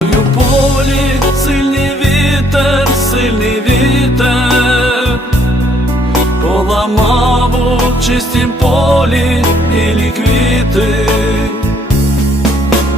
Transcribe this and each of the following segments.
Полі сильний вітер, сильний вітер, поламав у чистім полі білі квіти.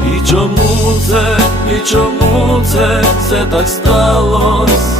І чому це, і чому це, це так сталось?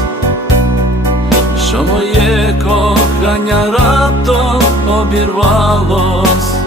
Що моє кохання раптом обірвалось?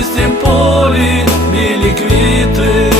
чистім полі білі квіти,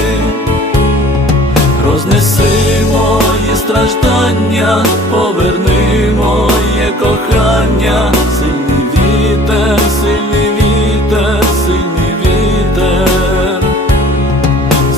рознеси мої страждання, поверни моє кохання, сильний вітер, сильний вітер, сильний вітер,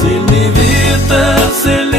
сильний вітер, сильний.